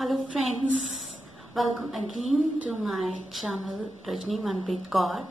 Hello friends, welcome again to my channel Rajni Manpreet Kaur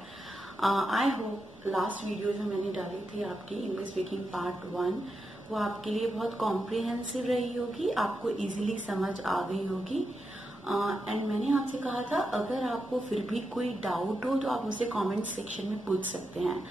I hope last video जो मैंने डाली थी आपकी इंग्लिश स्पीकिंग पार्ट वन वो आपके लिए बहुत कॉम्प्रिहेंसिव रही होगी आपको इजीली समझ आ गई होगी। एंड uh, मैंने आपसे कहा था अगर आपको फिर भी कोई डाउट हो तो आप मुझसे कमेंट सेक्शन में पूछ सकते हैं।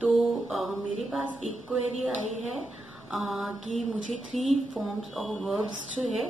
तो uh, मेरे पास एक क्वेरी आई है uh, कि मुझे थ्री फॉर्म्स ऑफ़ वर्ब्स जो है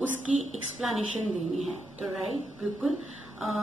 उसकी एक्सप्लेनेशन देनी है। तो राइट बिल्कुल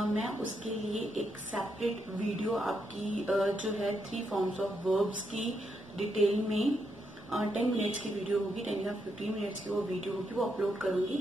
मैं उसके लिए एक सेपरेट वीडियो आपकी uh, जो है थ्री फॉर्म्स ऑफ़ वर्ब्स की डिटेल में टेन मिनट्स की वीडियो होगी टेन या फिफ्टीन मिनट्स की वो वीडियो होगी वो अपलोड करूँगी।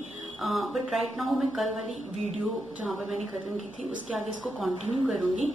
बट राइट नाउ मैं कल वाली वीडियो जहाँ पर मैंने खत्म की थी उसके आगे इसको कंटिन्यू करूँगी।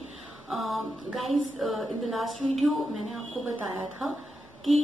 Guys in the last video मैंने आपको बताया था कि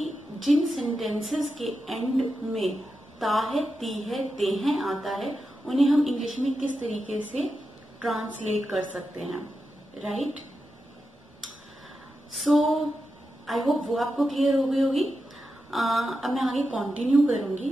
जिन सेंटेंसेस के एंड में ता है ती है ते हैं आता है उन्हें हम इंग्लिश में किस तरीके से ट्रांसलेट कर सकते हैं? राइट सो आई होप वो आपको क्लियर हो गई होगी। uh, अब मैं आगे कंटिन्यू करूँगी।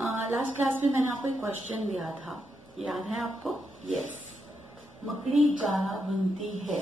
लास्ट uh, क्लास में मैंने आपको एक क्वेश्चन दिया था। याद है आपको? Yes yes. मकड़ी जाला बनती है।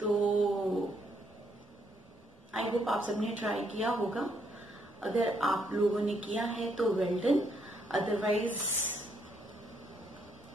तो आई होप आप सबने ट्राई किया होगा। अगर आप लोगों ने किया है तो well done otherwise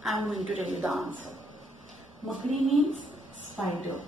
I am going to tell you the answer मकड़ी मीन्स स्पाइडर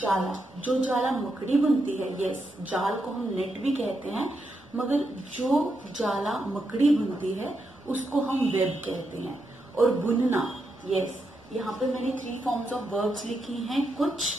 जाला जो जाला मकड़ी बनती है यस जाल को हम नेट भी कहते हैं, मगर जो जाला मकड़ी बनती है, उसको हम वेब कहते हैं. और बुनना यस यहाँ पे मैंने थ्री फॉर्म्स ऑफ़ वर्ब्स लिखी हैं, कुछ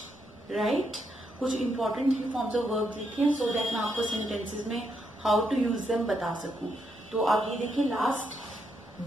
राइट right? कुछ इंपॉर्टेंट फॉर्म्स ऑफ़ वर्ब लिखे हैं सो दैट मैं आपको सेंटेंसेस में हाउ टू यूज़ देम बता सकूँ। तो आप ये देखिए लास्ट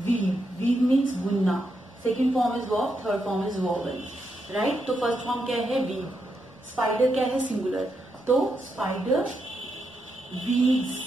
वीव वीव मीन्स बुनना second form is verb third form is woven right तो फ़र्स्ट फॉर्म क्या है? वीव स्पाइडर क्या है? सिंगुलर तो spider weaves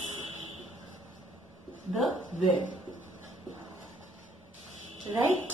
the web right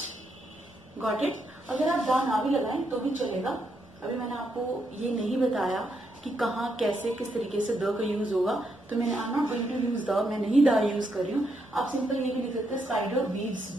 got it अगर आप दा ना भी लगाएँ तो भी चलेगा। अभी मैंने आपको ये नहीं बताया कि कहा, कैसे, किस तरीके से द का यूज़ होगा तो मैंने not going to use the मैं नहीं द यूज़ कर रही हूँ। आप सिंपल ये भी लिख सकते हैं स्पाइडर वीव्स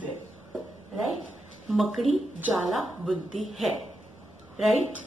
राइट मकड़ी जाला बुद्धि है राइट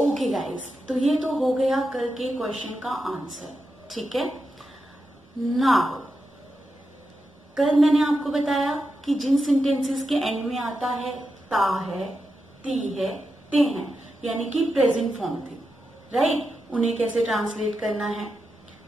ओके गाइस तो ये तो हो गया कल के क्वेश्चन का आंसर ठीक है? नाउ कल मैंने आपको बताया कि जिन सेंटेंसेस के एंड में आता है, ता है, ती है, ते हैं, यानी कि प्रेजेंट फॉर्म थी राइट उन्हें कैसे ट्रांसलेट करना है?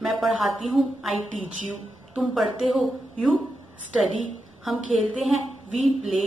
मैं पढ़ाती हूँ आई टीच यू तुम पढ़ते हो यू स्टडी हम खेलते हैं वी प्ले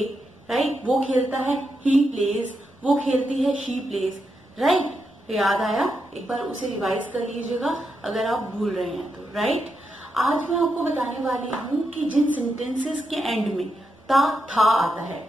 राइट वो खेलता है ही प्लेज वो खेलती है शी प्लेज राइट याद आया? एक बार उसे रिवाइज कर लीजिएगा, अगर आप भूल रहे हैं तो राइट आज मैं आपको बताने वाली हूँ कि जिन सेंटेंसेस के एंड में ता, था आता है।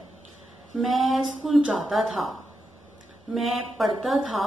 मैं स्कूल जाता था, मैं पढ़ता था,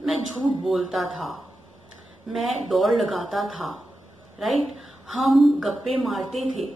मैं झूठ बोलता था, मैं दौड़ लगाता था राइट हम गप्पे मारते थे,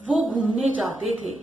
वो घूमने जाते थे,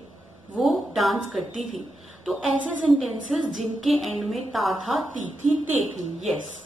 वो डांस करती थी। तो ऐसे सेंटेंसेस जिनके एंड में ता, था, ती, थी ते थी यस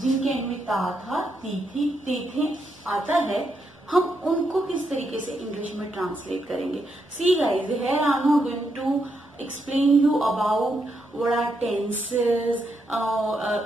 जिनके एंड में ता था ती थी ते थे आता है हम उनको किस तरीके से इंग्लिश में ट्रांसलेट करेंगे? See guys here I am going to explain you about what are tenses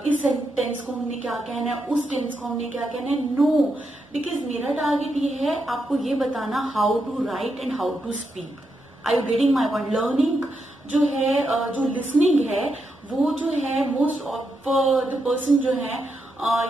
इस टेंस को हमने क्या कहना है उस टेंस को हमने क्या कहना है? नो बिकॉज़ मेरा टारगेट ये है आपको ये बताना how to write and how to speak I you getting my point learning जो है uh, जो लिसनिंग है वो जो है मोस्ट ऑफ़ द पर्सन जो है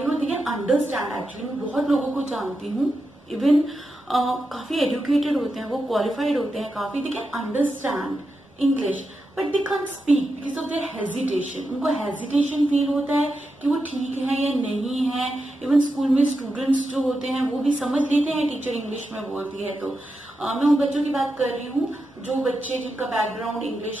you know they can understand actually मैं बहुत लोगों को जानती हूँ. इवन uh, काफ़ी एजुकेटेड होते हैं वो क्वालिफाइड होते हैं काफ़ी. They can understand English but they can speak because of their hesitation उनको हेजिटेशन फील होता है कि वो ठीक है या नहीं है. इवन स्कूल में स्टूडेंट्स जो होते हैं वो भी समझ लेते हैं टीचर इंग्लिश में बोलती है तो. Uh, मैं उन बच्चों की बात कर रही हूँ जो बच्चे जिनका बैकग्राउंड इंग्लिश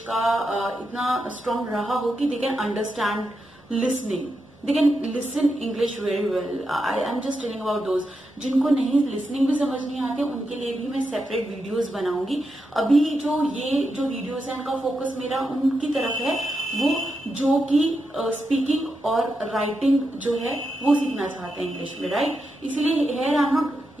का uh, इतना स्ट्रांग रहा हो कि they can understand listening they can listen English very well I am just telling about those जिनको नहीं लिसनिंग भी समझ नहीं आती उनके लिए भी मैं सेपरेट वीडियोस बनाऊँगी। अभी जो ये जो वीडियोस है उनका फोकस मेरा उनकी तरफ़ है। वो जो कि स्पीकिंग uh, और राइटिंग जो है वो सीखना चाहते हैं इंग्लिश में राइट इसलिए है नॉट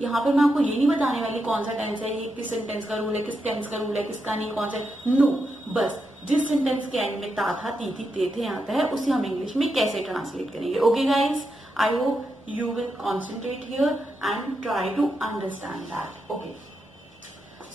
यहाँ पे मैं आपको ये नहीं बताने वाली कौन सा टेंस है ये किस सेंटेंस का रूल है किस टेंस का रूल है किसका नहीं कौन सा नो बस। जिस सेंटेंस के एंड में ता था, ती थी, ते थे आता है, उसे हम इंग्लिश में कैसे ट्रांसलेट करेंगे? Okay guys I hope you will concentrate here and try to understand that okay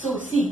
so see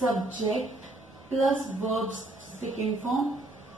subject plus verbs second form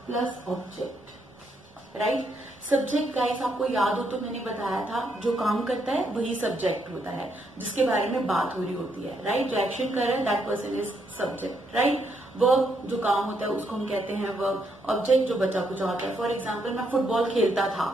plus object right subject guys आपको याद हो तो मैंने बताया था, जो काम करता है, वही सब्जेक्ट होता है, जिसके बारे में बात हो रही होती है. राइट जो एक्शन कर रहा है that person is subject right work जो काम होता है, उसको हम कहते हैं वर्क ऑब्जेक्ट जो बचा कुछ होता है। फॉर एग्ज़ाम्पल मैं फुटबॉल खेलता था।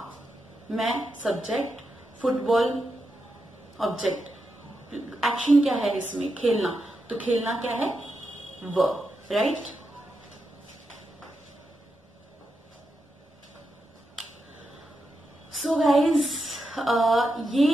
मैं सब्जेक्ट फुटबॉल ऑब्जेक्ट एक्शन क्या है इसमें? खेलना। तो खेलना क्या है? वर्क राइट सो गाइज़ ये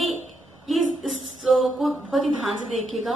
प्लीज़ इसको बहुत ही ध्यान से देखिएगा,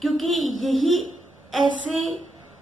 क्योंकि यही ऐसे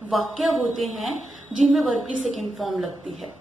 वाक्य होते हैं जिनमें वर्ब की सेकेंड फॉर्म लगती है।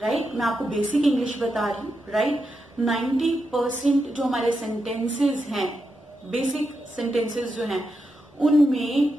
Right right? मैं आपको बेसिक इंग्लिश बता रही हूँ राइट नाइन्टी परसेंट जो हमारे सेंटेंसेस हैं बेसिक सेंटेंसेस जो हैं, उनमें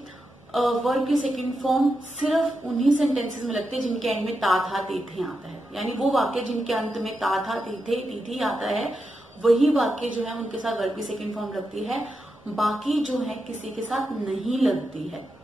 वर्ब की सेकेंड फॉर्म सिर्फ़ उन्हीं सेंटेंसेस में लगते हैं जिनके एंड में ता, था आता है। यानी वो वाक्य जिनके अंत में ता, था, ते, थे आता है, वही वाक्य जो है उनके साथ वर्ब की सेकेंड फॉर्म लगती है। बाकी जो है किसी के साथ नहीं लगती है।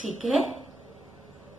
ठीक है?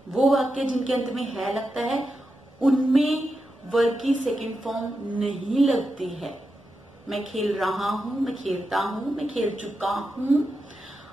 वो वाक्य जिनके अंत में है लगता है, उनमें वर्ग की सेकेंड फॉर्म नहीं लगती है। मैं खेल रहा हूँ, मैं खेलता हूँ, मैं खेल चुका हूँ,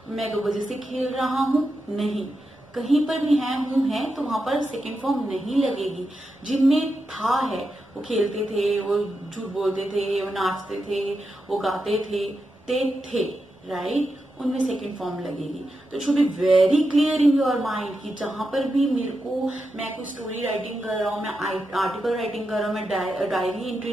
मैं दो बजे से खेल रहा हूँ। नहीं, कहीं पर भी है, हूँ, है तो वहाँ पर सेकेंड फॉर्म नहीं लगेगी। जिनमें था है, वो खेलते थे, वो झूठ बोलते थे, वो नाचते थे, वो गाते थे, ते थे राइट उनमें सेकेंड फॉर्म लगेगी। तो should be very clear in your mind कि जहाँ पर भी मेरे को मैं कोई स्टोरी राइटिंग कर रहा हूँ, मैं आर्टिकल राइटिंग कर रहा हूँ, मैं डायरी एंट्री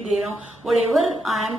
दे रहा हूँ whatever I am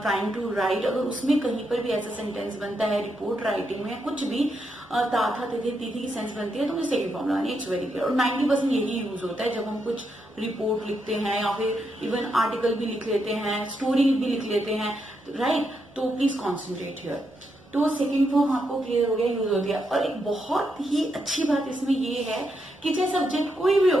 trying to write अगर उसमें कहीं पर भी ऐसा सेंटेंस बनता है रिपोर्ट राइटिंग में, कुछ भी ता था तिथि तिथि की सेंस बनती है तो मुझे सेकेंड फॉर्म लगानी इट्स वेरी क्लियर और नाइन्टी परसेंट यही यूज़ होता है, जब हम कुछ रिपोर्ट लिखते हैं, या फिर इवन आर्टिकल भी लिख लेते हैं स्टोरी भी लिख लेते हैं राइट तो प्लीज़ कॉन्सेंट्रेट हियर तो सेकेंड फॉर्म आपको क्लियर हो गया यूज़ हो गया। और एक बहुत ही अच्छी बात इसमें ये है कि चाहे सब्जेक्ट कोई भी हो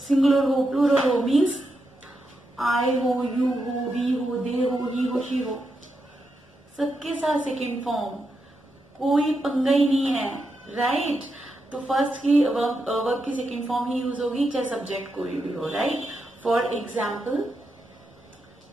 सिंगुलर हो प्लूरल हो मीन्स आई हो यू हो वी हो दे हो ही हो शी हो, सबके साथ सेकेंड फॉर्म कोई पंगा ही नहीं है राइट तो फ़र्स्ट की वर्ब की सेकेंड फॉर्म ही यूज़ होगी, चाहे सब्जेक्ट कोई भी हो राइट फॉर एग्ज़ाम्पल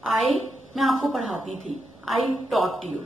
आई मैं आपको पढ़ाती थी I taught you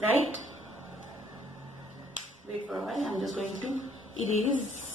right wait for a while I'm just going to erase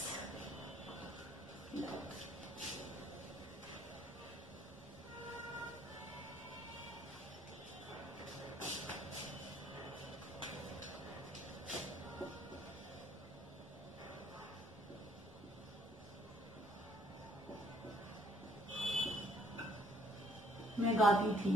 मैं गाती थी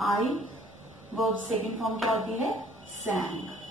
आई वर्ब सेकेंड फॉर्म क्या होती है सैंग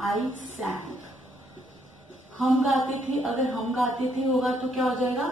आई सैंग हम गाते थे, अगर हम गाते थे होगा तो क्या हो जाएगा?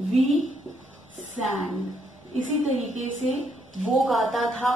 वी सैंग इसी तरीके से वो गाता था।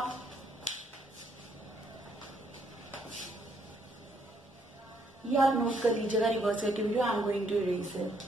ये आप नोट कर लीजिएगा रिवर्स करके video I am going to erase it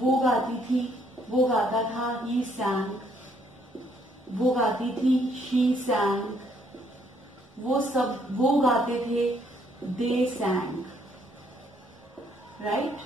वो गाती थी, वो गाता था ही सैंग वो गाती थी शी सैंग वो सब, वो गाते थे they sang right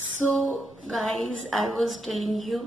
so guys I was telling you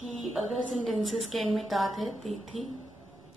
कि अगर सेंटेंसेस के एंड में तात है थी,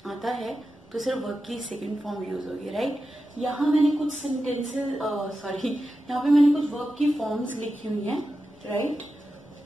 आता है तो सिर्फ़ वर्ब की सेकेंड फॉर्म यूज़ होगी राइट यहाँ मैंने कुछ सेंटेंसेस सॉरी यहाँ पे मैंने कुछ वर्ब की फॉर्म्स लिखी हुई हैं right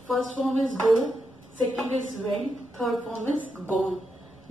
first form is go second is went third form is gone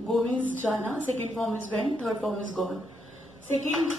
go means जाना second form is went third form is gone second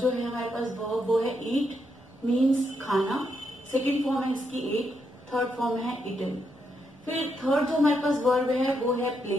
जो है हमारे पास वर्ब वो है ईट मीन्स खाना. सेकेंड फॉर्म है इसकी एट थर्ड फॉर्म है इटन फिर थर्ड जो हमारे पास वर्ब है, वो है प्ले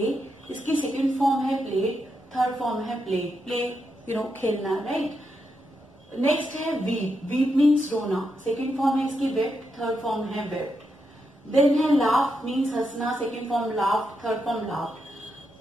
इसकी सेकेंड फॉर्म है प्ले थर्ड फॉर्म है प्ले प्ले यू नो खेलना राइट नेक्स्ट है वीप वीप मीन्स रोना. सेकेंड फॉर्म है इसकी वेप्ट थर्ड फॉर्म है वेप्ट देन है लाफ मीन्स हंसना. Second form laugh third form laugh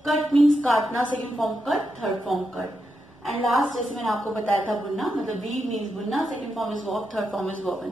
cut means काटना. Second form cut third form cut and last जैसे मैंने आपको बताया था बुनना मतलब वी मीन्स बुनना. Second form is wove third form is woven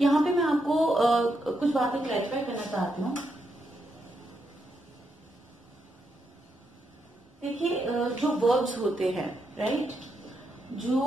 यहाँ पे मैं आपको आ, कुछ बातें क्लैरिफाई करना चाहती हूँ। देखिए जो वर्ब्स होते हैं राइट जो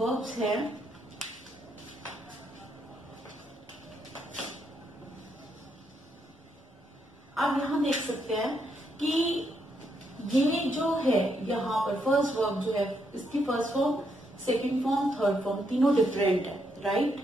वर्ब्स है, आप यहाँ देख सकते हैं कि ये जो है, यहाँ पर फ़र्स्ट वर्ब जो है, इसकी first form second form third form तीनों डिफरेंट है राइट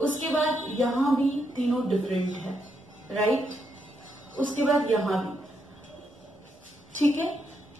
उसके बाद यहाँ भी तीनों डिफरेंट है राइट उसके बाद यहाँ भी, ठीक है?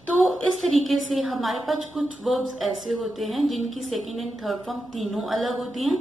तो इस तरीके से हमारे पास कुछ वर्ब्स ऐसे होते हैं जिनकी सेकेंड एंड थर्ड फॉर्म तीनों अलग होती हैं।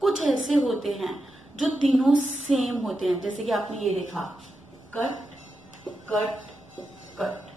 कुछ ऐसे होते हैं जो तीनों सेम होते हैं। जैसे कि आपने ये देखा कट कट कट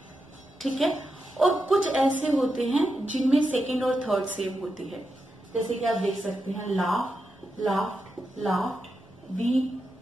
ठीक है? और कुछ ऐसे होते हैं जिनमें सेकेंड और थर्ड सेम होती है। जैसे कि आप देख सकते हैं laugh laughed laughed weep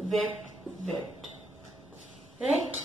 wept wept right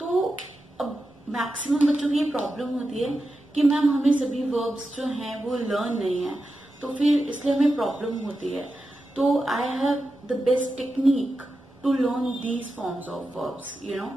तो अब मैक्सिमम बच्चों की ये प्रॉब्लम होती है कि मैम हमें सभी वर्ब्स जो हैं वो लर्न नहीं है। तो फिर इसलिए हमें प्रॉब्लम होती है। तो I have the best technique to learn these forms of verbs you know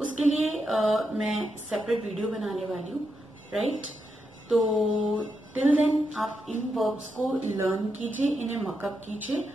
उसके लिए uh, मैं सेपरेट वीडियो बनाने वाली हूँ राइट right? तो टिल देन आप इन वर्ब्स को लर्न कीजिए इन्हें मकअप कीजिए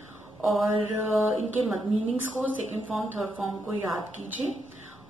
और इनके मीनिंग्स को सेकेंड फॉर्म थर्ड फॉर्म को याद कीजिए।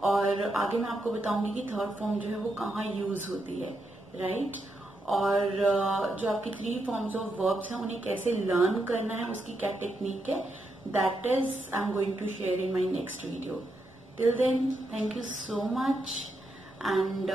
और आगे मैं आपको बताऊँगी कि थर्ड फॉर्म जो है वो कहाँ यूज़ होती है राइट right? और जो आपकी थ्री फॉर्म्स ऑफ़ वर्ब्स हैं, उन्हें कैसे लर्न करना है, उसकी क्या टेक्निक है that is I am going to share in my next video till then thank you so much and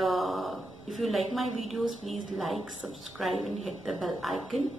if you like my videos please like subscribe and hit the bell icon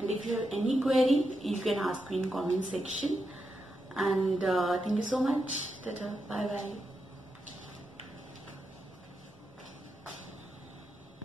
and if you have any query you can ask in comment section and thank you so much bye bye